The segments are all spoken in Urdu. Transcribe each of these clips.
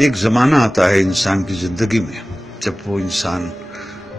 ایک زمانہ آتا ہے انسان کی زندگی میں، جب وہ انسان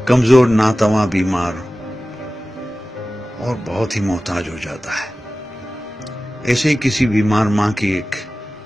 کمزور، ناتواں بیمار اور بہت ہی محتاج ہو جاتا ہے۔ ایسے ہی کسی بیمار ماں کی ایک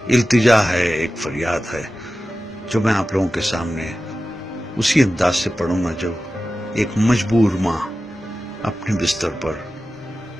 التجا ہے، ایک فریاد ہے، جو میں آپ لوگوں کے سامنے اسی انداز سے پڑھوں گا، جو ایک مجبور ماں اپنے بستر پر،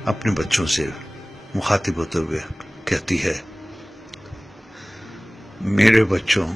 اپنے بچوں سے مخاطب ہوتے ہوئے کہتی ہے میرے بچوں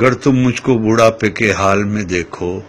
گر تم مجھ کو بڑھاپے کے حال میں دیکھو،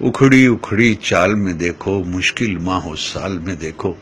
اکھڑی اکھڑی چال میں دیکھو، مشکل ماہ سال میں دیکھو۔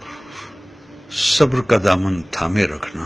صبر کا دامن تھامے رکھنا،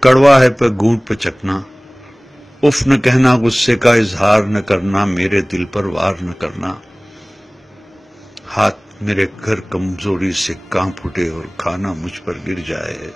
کڑوا ہے پہ گونٹ پہ چکنا اف نہ کہنا، غصے کا اظہار نہ کرنا، میرے دل پر وار نہ کرنا۔ ہاتھ میرے گھر کمزوری سے کانپ اٹھے اور کھانا مجھ پر گر جائے۔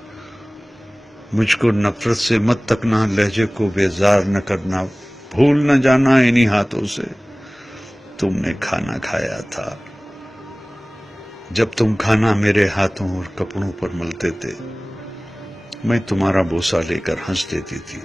مجھ کو نفرت سے مت تکنا لہجے کو بیزار نہ کرنا، بھول نہ جانا انہی ہاتھوں سے۔ تم نے کھانا کھایا تھا۔ جب تم کھانا میرے ہاتھوں اور کپڑوں پر ملتے تھے، میں تمہارا بوسا لے کر ہنس دیتی تھی۔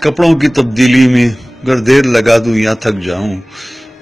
کپڑوں کی تبدیلی میں اگر دیر لگا دوں یا تھک جاؤں،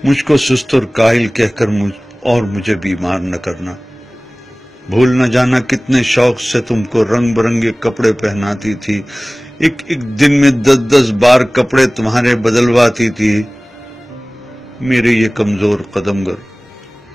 مجھ کو سست اور کاہل کہہ کر مجھ اور مجھے بیمار نہ کرنا۔ بھول نہ جانا کتنے شوق سے تم کو رنگ برنگے کپڑے پہناتی تھی۔ ایک ایک دن میں دس دس بار کپڑے تمہارے بدلواتی تھی۔ میرے یہ کمزور قدم گر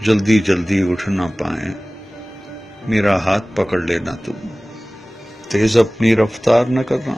جلدی جلدی اٹھ نہ پائیں۔ میرا ہاتھ پکڑ لینا تم۔ تیز اپنی رفتار نہ کرنا۔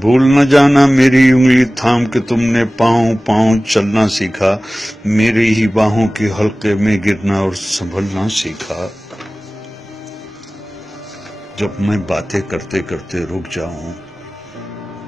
بھول نہ جانا میری انگلی تھام کے تم نے پاؤں پاؤں چلنا سیکھا۔ میری ہی باہوں کی حلقے میں گرنا اور سنبھلنا سیکھا۔ جب میں باتیں کرتے کرتے رک جاؤں،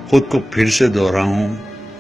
خود کو پھر سے دوہراؤں،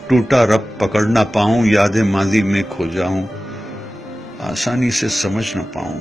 ٹوٹا رب پکڑ نہ پاؤں یادیں ماضی میں کھو جاؤں، آسانی سے سمجھ نہ پاؤں،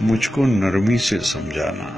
مجھ کو نرمی سے سمجھانا،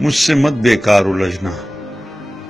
مجھ سے مت بیکار الجھنا،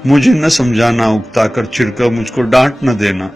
مجھے نہ سمجھانا، اکتا کر چھڑکا، مجھ کو ڈانٹ نہ دینا،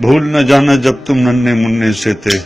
بھول نہ جانا جب تم ننے مننے سے تھے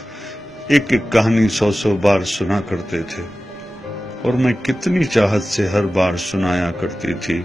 ایک ایک کہانی سو سو بار سنا کرتے تھے۔ اور میں کتنی چاہت سے ہر بار سنایا کرتی تھی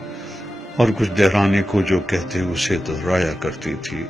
اور کچھ دہرانے کو جو کہتے اسے دہرایا کرتی تھی۔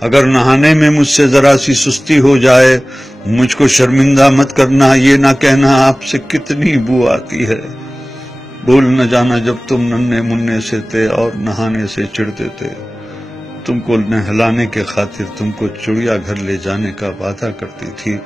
اگر نہانے میں مجھ سے ذرا سی سستی ہو جائے، مجھ کو شرمندہ مت کرنا، یہ نہ کہنا آپ سے کتنی بو آتی ہے۔ بھول نہ جانا جب تم ننے مننے سے تھے اور نہانے سے چڑھتے تھے۔ تم کو نہلانے کے خاطر تم کو چڑیا گھر لے جانے کا وعدہ کرتی تھی۔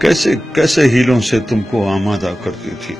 کیسے کیسے ہیلوں سے تم کو آمادہ کرتی تھی؟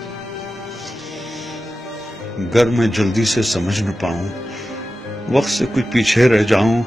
گر میں جلدی سے سمجھ نہ پاؤں، وقت سے کچھ پیچھے رہ جاؤں،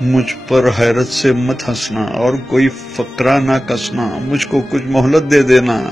مجھ پر حیرت سے مت ہنسنا اور کوئی فقرہ نہ کسنا، مجھ کو کچھ مہلت دے دینا۔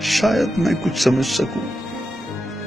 شاید میں کچھ سمجھ سکوں۔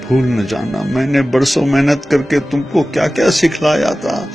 بھول نہ جانا، میں نے برسوں محنت کر کے تم کو کیا کیا سکھلایا تھا۔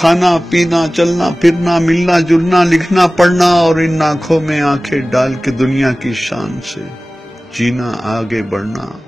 کھانا، پینا، چلنا، پھرنا، ملنا، جلنا، لکھنا، پڑھنا اور ان آنکھوں میں آنکھیں ڈال کے دنیا کی شان سے جینا، آگے بڑھنا۔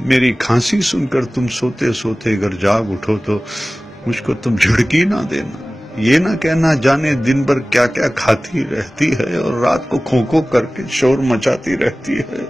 میری کھانسی سن کر تم سوتے سوتے اگر جاگ اٹھو تو مجھ کو تم جھڑکی نہ دینا۔ یہ نہ کہنا جانے دن بھر کیا کیا کھاتی رہتی ہے اور رات کو کھو کر کے شور مچاتی رہتی ہے۔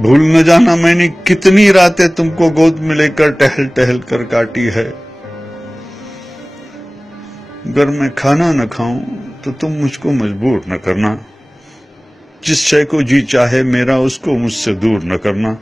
بھول نہ جانا، میں نے کتنی راتیں تم کو گود میں لے کر ٹہل ٹہل کر کاٹی ہے۔ اگر میں کھانا نہ کھاؤں تو تم مجھ کو مجبور نہ کرنا۔ جس شے کو جی چاہے میرا اس کو مجھ سے دور نہ کرنا۔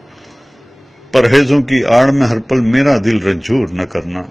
پرہیزوں کی آڑ میں ہر پل میرا دل رنجور نہ کرنا۔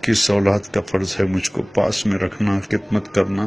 کس اولاد کا فرض ہے مجھ کو پاس میں رکھنا، خدمت کرنا؟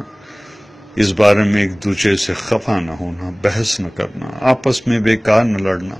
اس بارے میں ایک دوسرے سے خفا نہ ہونا، بحث نہ کرنا، آپس میں بیکار نہ لڑنا۔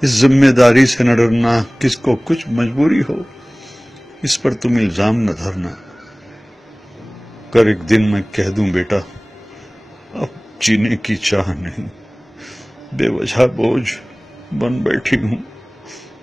اس ذمہ داری سے نہ ڈرنا کس کو کچھ مجبوری ہو۔ اس پر تم الزام نہ دھرنا۔ کر ایک دن میں کہہ دوں بیٹا، اب جینے کی چاہ نہیں۔ بے وجہ بوجھ بن بیٹھی ہوں۔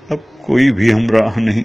اب کوئی بھی ہمراہ نہیں۔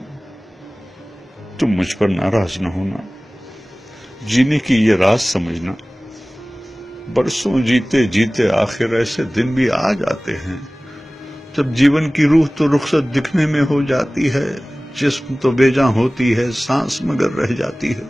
تم مجھ پر ناراض نہ ہونا۔ جینے کی یہ راز سمجھنا۔ برسوں جیتے جیتے آخر ایسے دن بھی آ جاتے ہیں۔ جب جیون کی روح تو رخصت دکھنے میں ہو جاتی ہے۔ جسم تو بے ہوتی ہے، سانس مگر رہ جاتی ہے۔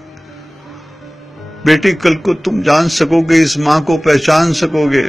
بیٹی، کل کو تم جان سکو گے، اس ماں کو پہچان سکو گے۔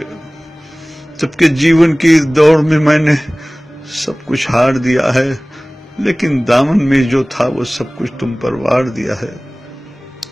جبکہ جیون کی دوڑ میں میں نے سب کچھ ہار دیا ہے، لیکن دامن میں جو تھا وہ سب کچھ تم پر وار دیا ہے۔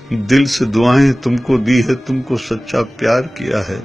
دل سے دعائیں تم کو دی ہے، تم کو سچا پیار کیا ہے۔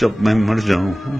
جب میں مر جاؤں ہاں،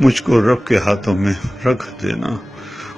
مجھ کو رب کے ہاتھوں میں رکھ دینا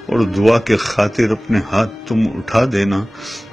اور دعا کے خاطر اپنے ہاتھ تم اٹھا دینا۔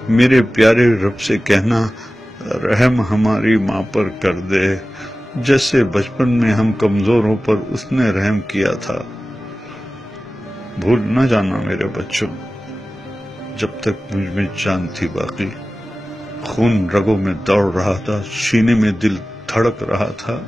میرے پیارے رب سے کہنا، رحم ہماری ماں پر کر دے۔ جیسے بچپن میں ہم کمزوروں پر اس نے رحم کیا تھا۔ بھول نہ جانا میرے بچوں، جب تک مجھ میں جان تھی باقی۔ خون رگوں میں دوڑ رہا تھا، سینے میں دل دھڑک رہا تھا۔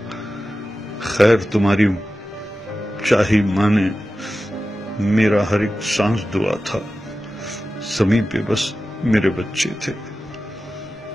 خیر تمہاری چاہی مانے میرا ہر ایک سانس دعا تھا۔ زمین پہ بس میرے بچے تھے۔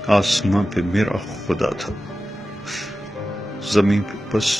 آسماں پہ میرا خدا تھا۔ زمین پہ بس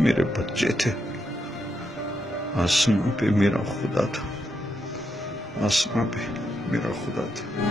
میرے بچے تھے۔ آسمان پہ میرا خدا تھا۔ آسمان پہ میرا خدا تھا۔